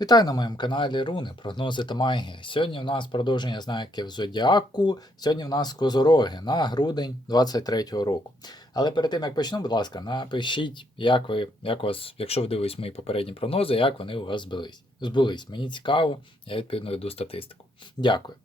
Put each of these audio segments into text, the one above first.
Вітаю на моєму каналі Руни, прогнози та магія. Сьогодні в нас продовження знаків Зодіаку. Сьогодні в нас козороги на грудень 23-го року. Але перед тим як почну, будь ласка, напишіть, як ви, як вас, якщо ви дивились мої попередні прогнози, як вони у вас збились. Збулись. Мені цікаво, я відповідно веду статистику. Дякую.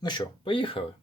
Ну що, поїхали.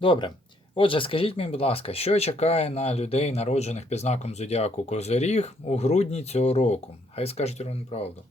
Добре. Отже, скажіть мені, будь ласка, що чекає на людей, народжених під знаком Зодіаку Козоріг у грудні цього року? Хай скажуть ровно правду.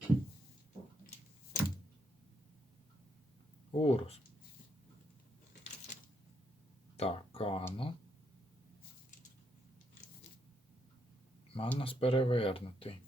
Урус. Так, Кано. Маннас перевернутий.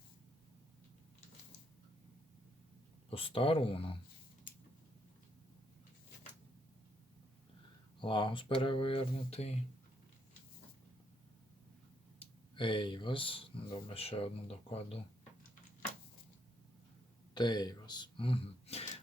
Постаруна. Лагус перевернутий. Ейвас. Добре, ще одну докладу. Тейвас. Угу.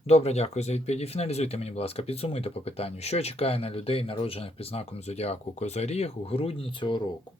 Добре, дякую за відповіді. Фіналізуйте мені, будь ласка, підсумуйте по питанню. Що чекає на людей, народжених під знаком Зодіаку Козоріг у грудні цього року?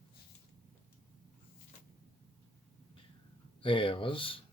Евас.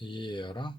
Єра.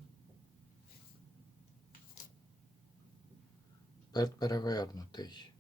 Тепер перевернутий.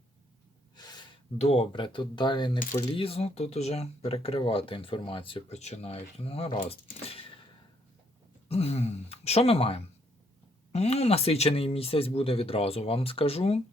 Добре, тут далі не полізу, тут уже перекривати інформацію починають. Ну, гаразд. Що ми маємо? Ну, насичений місяць буде відразу, вам скажу.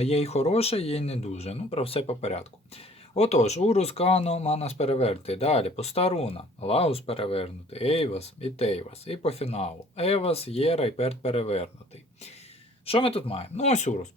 Є й хороше, є й не дуже. Ну, про все по порядку. Отож, Урус, Кано, Манас перевернутий. Далі Постаруна, Лаус перевернутий, Ейвас і Тейвас. І по фіналу. Евас, Єра і Перт перевернутий. Що ми тут маємо? Ну, ось Урус.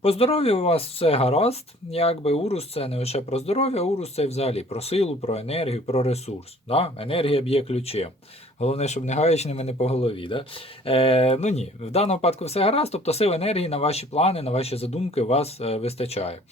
По здоров'ю у вас все гаразд. Якби Урус це не лише про здоров'я, Урус це взагалі про силу, про енергію, про ресурс. Да? Енергія б'є ключем. Головне, щоб не гаячними не по голові. Да? Е, ну ні, в даному випадку все гаразд, тобто сил енергії на ваші плани, на ваші задумки у вас е, вистачає.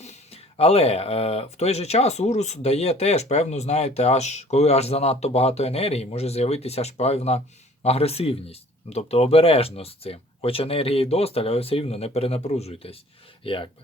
Але е, в той же час Урус дає теж певну, знаєте, аж коли аж занадто багато енергії, може з'явитися аж певна агресивність, тобто обережно з цим. Хоч енергії досталь, але все рівно не перенапружуйтесь. Якби.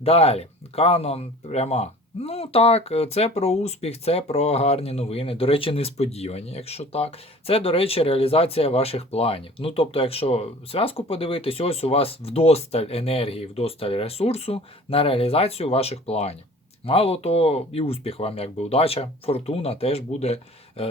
Далі, канон пряма. Ну так, це про успіх, це про гарні новини. До речі, несподівані, якщо так. Це, до речі, реалізація ваших планів. Ну, тобто, якщо зв'язку подивитись, ось у вас вдосталь енергії, вдосталь ресурсу на реалізацію ваших планів. Мало того, і успіх вам, якби удача, фортуна теж буде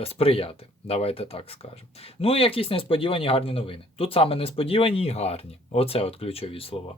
сприяти. Давайте так скажемо. Ну і якісь несподівані гарні новини. Тут саме несподівані і гарні. Оце от ключові слова.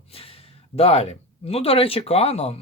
Далі. Ну, до речі, Кано.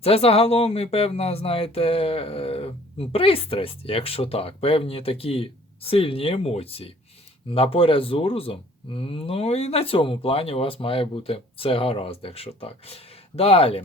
Це загалом і певна, знаєте, е, пристрасть, якщо так, певні такі сильні емоції. На поряд з Урузом. Ну і на цьому плані у вас має бути все гаразд, якщо так. Далі,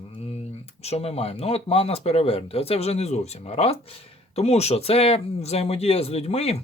що ми маємо? Ну, от Манас перевернутий. Це вже не зовсім гаразд. Тому що це взаємодія з людьми,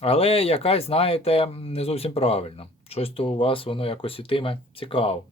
але якась, знаєте, не зовсім правильна. Щось то у вас воно якось ітиме цікаво.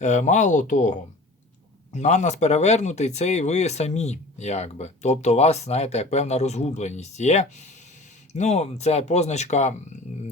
Е, мало того, Манас перевернутий це і ви самі, якби. Тобто у вас, знаєте, як певна розгубленість є. Ну, це позначка,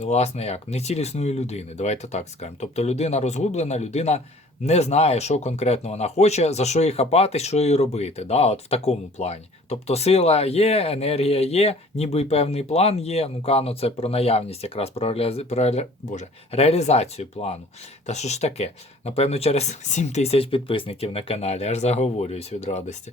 власне, як нецілісної людини, давайте так скажемо. Тобто людина розгублена, людина не знає, що конкретно вона хоче, за що їй хапати, що їй робити. Да? От в такому плані. Тобто сила є, енергія є, ніби й певний план є. Ну, кано це про наявність, якраз про, реаліз... про Боже, реалізацію плану. Та що ж таке? Напевно, через 7 тисяч підписників на каналі, аж заговорююсь від радості.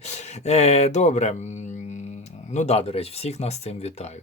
Е, добре. Ну да, до речі, всіх нас з цим вітаю.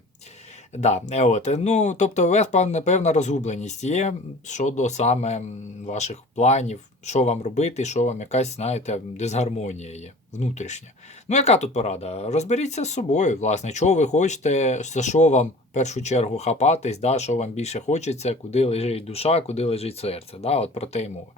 Да, е, от, е, ну, тобто, у вас певна, розгубленість є щодо саме ваших планів, що вам робити, що вам якась, знаєте, дисгармонія є внутрішня. Ну, яка тут порада? Розберіться з собою, власне, чого ви хочете, за що вам в першу чергу хапатись, да, що вам більше хочеться, куди лежить душа, куди лежить серце. Да, от про те й мова.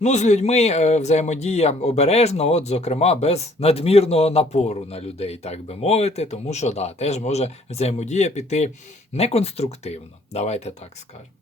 Ну, з людьми е, взаємодія обережно, от, зокрема, без надмірного напору на людей, так би мовити, тому що да, теж може взаємодія піти неконструктивно. Давайте так скажемо.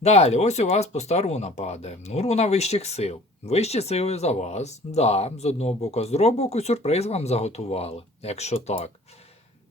Далі, ось у вас поста руна падає. Ну, руна вищих сил. Вищі сили за вас. Да, з одного боку, з другого боку, сюрприз вам заготували, якщо так.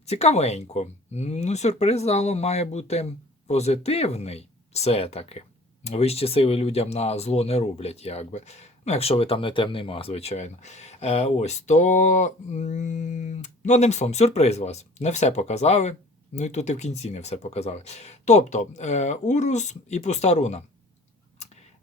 Цікавенько. Ну, сюрприз загалом має бути позитивний, все-таки. Вищі сили людям на зло не роблять, якби. Ну, якщо ви там не темний маг, звичайно. Е, ось, то. Ну, одним словом, сюрприз вас. Не все показали. Ну і тут і в кінці не все показали. Тобто, е, Урус і пуста руна.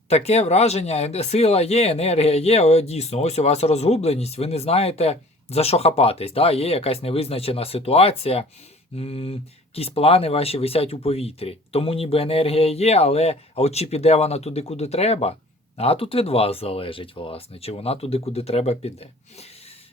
Таке враження, сила є, енергія є, о, дійсно, ось у вас розгубленість, ви не знаєте, за що хапатись. Да? Є якась невизначена ситуація, м, якісь плани ваші висять у повітрі. Тому ніби енергія є, але а от чи піде вона туди, куди треба, а тут від вас залежить, власне, чи вона туди, куди треба, піде.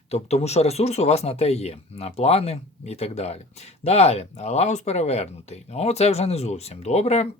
Тобто, тому що ресурс у вас на те є, на плани і так далі. Далі, Лагус перевернутий. Ну, це вже не зовсім добре.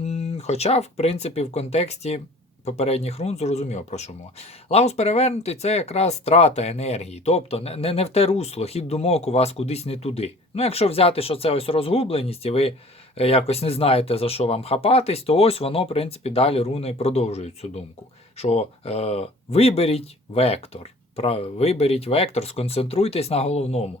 Хоча, в принципі, в контексті попередніх рун зрозуміло про що мова. Лагус перевернутий це якраз страта енергії. Тобто не, не, не в те русло, хід думок у вас кудись не туди. Ну, якщо взяти, що це ось розгубленість, і ви е, якось не знаєте, за що вам хапатись, то ось воно, в принципі, далі руни продовжують цю думку. Що е, виберіть вектор. Виберіть вектор, сконцентруйтесь на головному.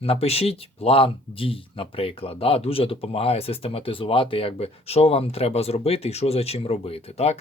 Напишіть план дій, наприклад. Да? Дуже допомагає систематизувати, якби, що вам треба зробити і що за чим робити. Так?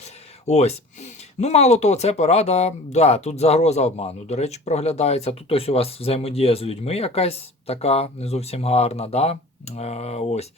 Ось. Ну, мало того, це порада. Да, тут загроза обману. До речі, проглядається. Тут ось у вас взаємодія з людьми якась така не зовсім гарна. Да? Е, ось.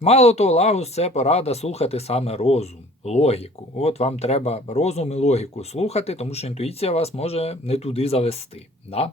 Мало того, лагус це порада слухати саме розум, логіку. От вам треба розум і логіку слухати, тому що інтуїція вас може не туди завести. Да?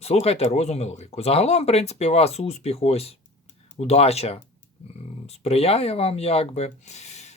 Слухайте розум і логіку. Загалом, в принципі, у вас успіх, ось, удача сприяє вам, якби.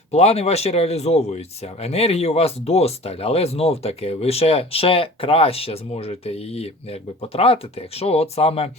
Плани ваші реалізовуються, енергії у вас досталь, але знов таки ви ще, ще краще зможете її якби, потратити, якщо от саме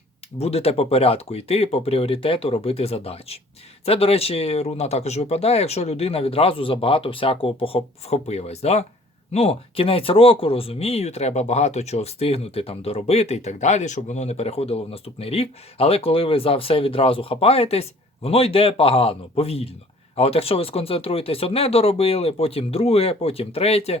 будете по порядку йти, по пріоритету робити задачі. Це, до речі, руна також випадає, якщо людина відразу забагато всякого вхопилась. Да? Ну, кінець року, розумію, треба багато чого встигнути там доробити і так далі, щоб воно не переходило в наступний рік. Але коли ви за все відразу хапаєтесь, воно йде погано, повільно. А от якщо ви сконцентруєтесь одне доробили, потім друге, потім третє,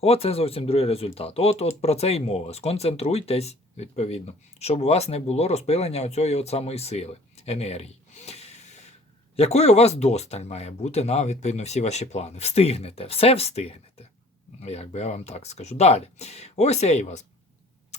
от це зовсім другий результат. От, от про це й мова. Сконцентруйтесь, відповідно, щоб у вас не було розпилення оцієї от самої сили, енергії. Якої у вас досталь має бути на відповідно всі ваші плани? Встигнете, все встигнете. Як би я вам так скажу. Далі. Ось Ейвас.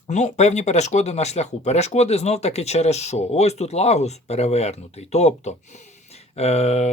Ну, певні перешкоди на шляху. Перешкоди знов таки через що? Ось тут лагус перевернутий. Тобто,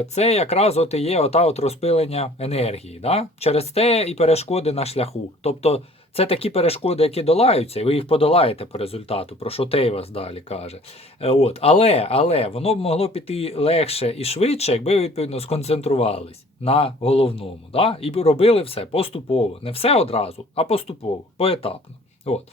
це якраз от і є ота от розпилення енергії. Да? Через те і перешкоди на шляху. Тобто, це такі перешкоди, які долаються, і ви їх подолаєте по результату, про що Тейвас далі каже. Е, От. Але, але воно б могло піти легше і швидше, якби ви відповідно сконцентрувались на головному. Да? І робили все поступово. Не все одразу, а поступово, поетапно. От.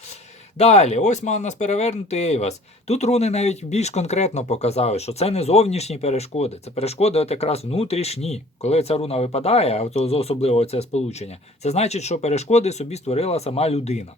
Далі, ось мав нас перевернути Ейвас. Тут руни навіть більш конкретно показали, що це не зовнішні перешкоди, це перешкоди от якраз внутрішні. Коли ця руна випадає, а особливо це сполучення, це значить, що перешкоди собі створила сама людина.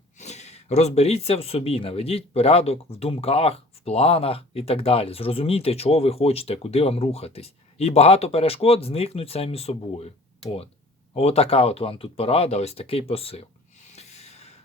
Розберіться в собі, наведіть порядок в думках, в планах і так далі. Зрозумійте, чого ви хочете, куди вам рухатись. І багато перешкод зникнуть самі собою. От. Отака от вам тут порада, ось такий посил.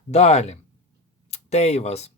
Далі. Тейвас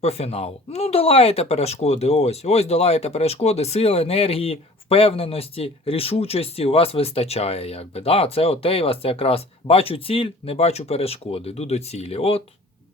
по фіналу. Ну, долаєте перешкоди. Ось. Ось долаєте перешкоди, сили, енергії, впевненості, рішучості у вас вистачає. якби. Да? Це от Тейвас, це якраз бачу ціль, не бачу перешкоди. Йду до цілі. От.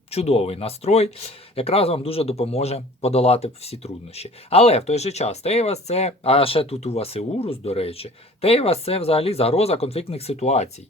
Чудовий настрой, якраз вам дуже допоможе подолати всі труднощі. Але в той же час Тейвас це, а ще тут у вас і Урус, до речі, Тейвас це взагалі загроза конфліктних ситуацій.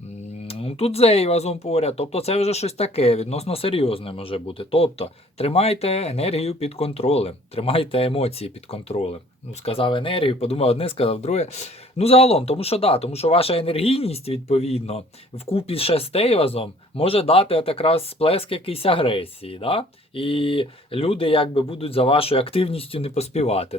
Ну, Тут з Ейвазом поряд, тобто це вже щось таке, відносно серйозне може бути. Тобто, тримайте енергію під контролем, тримайте емоції під контролем. Ну, сказав енергію, подумав одне, сказав друге. Ну, загалом, тому що да, тому що ваша енергійність, відповідно, вкупі ще з Тейвазом може дати от якраз сплеск якийсь агресії. Да? І люди якби будуть за вашою активністю не поспівати,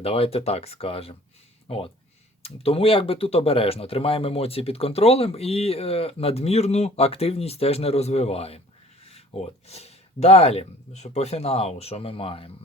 давайте так скажемо. От. Тому якби тут обережно тримаємо емоції під контролем і е, надмірну активність теж не розвиваємо. От. Далі, що по фіналу, що ми маємо?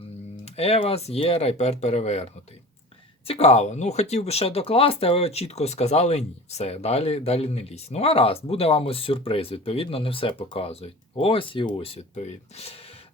Евас є райпер перевернутий. Цікаво. Ну, хотів би ще докласти, але чітко сказали ні. Все, далі, далі не лізь. Ну, а раз, буде вам ось сюрприз, відповідно, не все показують. Ось і ось, відповідно.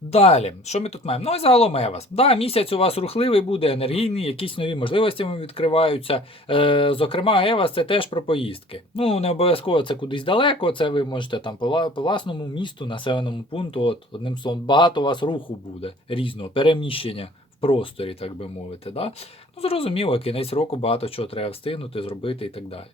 Далі, що ми тут маємо? Ну і загалом Евас. Да, місяць у вас рухливий буде, енергійний, якісь нові можливості відкриваються. Е, зокрема, Евас це теж про поїздки. Ну, не обов'язково це кудись далеко, це ви можете там по, власному місту, населеному пункту. От, одним словом, багато у вас руху буде різного, переміщення в просторі, так би мовити. Да? Ну, зрозуміло, кінець року багато чого треба встигнути, зробити і так далі.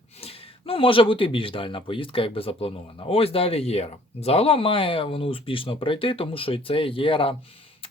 Ну, може бути більш дальна поїздка, якби запланована. Ось далі Єра. Загалом має воно успішно пройти, тому що це Єра,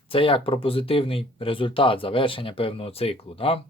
це як про позитивний результат завершення певного циклу. Да?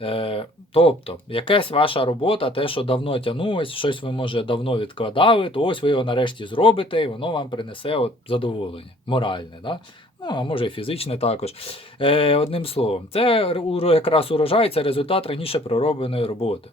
Е, тобто, якась ваша робота, те, що давно тягнулось, щось ви, може, давно відкладали, то ось ви його нарешті зробите, і воно вам принесе от задоволення, моральне. Да? Ну, а може і фізичне також. Е, одним словом, це якраз урожай, це результат раніше проробленої роботи.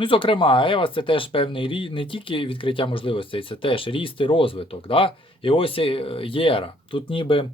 Ну, і, зокрема, Евас це теж певний не тільки відкриття можливостей, це теж ріст і розвиток. Да? І ось е, Єра. Тут ніби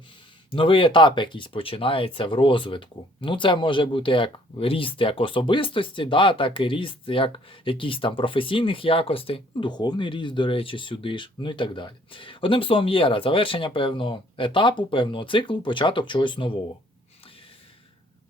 новий етап якийсь починається в розвитку. Ну, це може бути як ріст як особистості, да, так і ріст як якихось там професійних якостей, духовний ріст, до речі, сюди ж, ну і так далі. Одним словом, Єра, завершення певного етапу, певного циклу, початок чогось нового.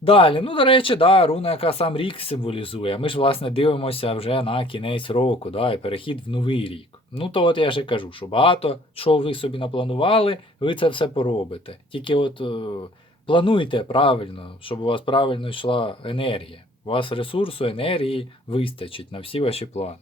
Далі, ну, до речі, да, руна, яка сам рік символізує. Ми ж, власне, дивимося вже на кінець року, да, і перехід в новий рік. Ну, то от я ж і кажу, що багато що ви собі напланували, ви це все поробите. Тільки от е, плануйте правильно, щоб у вас правильно йшла енергія. У вас ресурсу, енергії вистачить на всі ваші плани.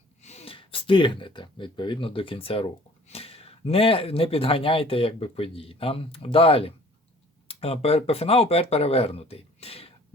Встигнете, відповідно, до кінця року. Не, не підганяйте якби, події. Да? Далі. Е, По фіналу пер перевернутий.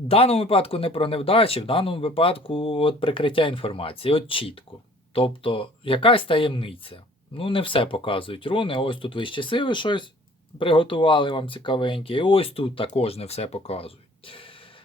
В даному випадку не про невдачі, в даному випадку от прикриття інформації, от чітко. Тобто, якась таємниця. Ну, не все показують руни. Ось тут вищі сили щось приготували вам цікавеньке, і ось тут також не все показують.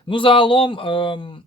Ну, загалом, ем,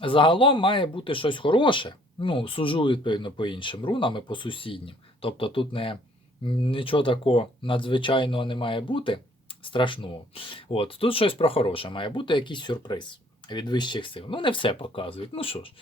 загалом має бути щось хороше. Ну, сужу, відповідно, по іншим рунам і по сусіднім. Тобто тут не, нічого такого надзвичайного не має бути страшного. От, тут щось про хороше має бути, якийсь сюрприз від вищих сил. Ну, не все показують. Ну що ж.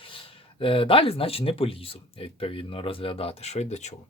Е, далі, значить, не полізу, відповідно, розглядати, що й до чого.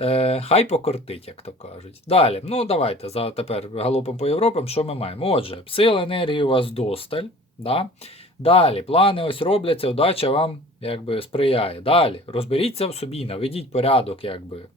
Е, хай покортить, як то кажуть. Далі, ну давайте за тепер галопом по Європам, що ми маємо? Отже, сил енергії у вас досталь. Да? Далі, плани ось робляться, удача вам якби сприяє. Далі, розберіться в собі, наведіть порядок, якби.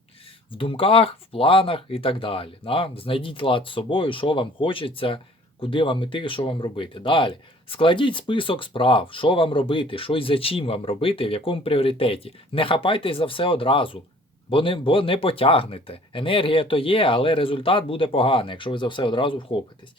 В думках, в планах і так далі. Да? Знайдіть лад з собою, що вам хочеться, куди вам іти, що вам робити. Далі. Складіть список справ, що вам робити, що і за чим вам робити, в якому пріоритеті. Не хапайтесь за все одразу, бо не, бо не потягнете. Енергія то є, але результат буде поганий, якщо ви за все одразу вхопитесь.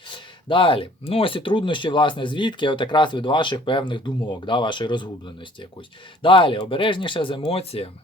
Далі. Ну, ось і труднощі, власне, звідки, от якраз від ваших певних думок, да, вашої розгубленості якоїсь. Далі, обережніше з емоціями,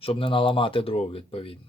щоб не наламати дров, відповідно.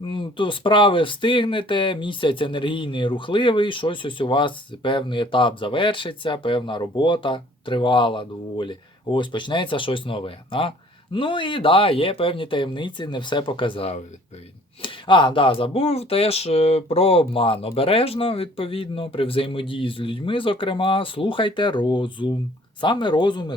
Ну, То справи встигнете, місяць енергійний, рухливий, щось ось у вас певний етап завершиться, певна робота тривала доволі. Ось почнеться щось нове. А? Ну і да, є певні таємниці, не все показали, відповідно. А, да, забув теж е, про обман. Обережно, відповідно, при взаємодії з людьми, зокрема, слухайте розум, саме розум і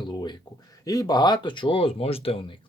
логіку. І багато чого зможете уникнути.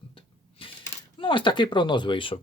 Ну, ось такий прогноз вийшов.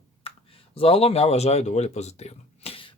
Загалом я вважаю доволі позитивно.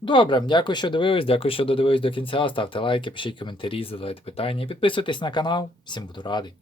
Добре, дякую, що дивились, дякую, що додивились до кінця. Ставте лайки, пишіть коментарі, задавайте питання. Підписуйтесь на канал. Всім буду радий.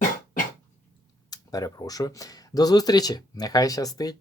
Перепрошую. До зустрічі! Нехай щастить!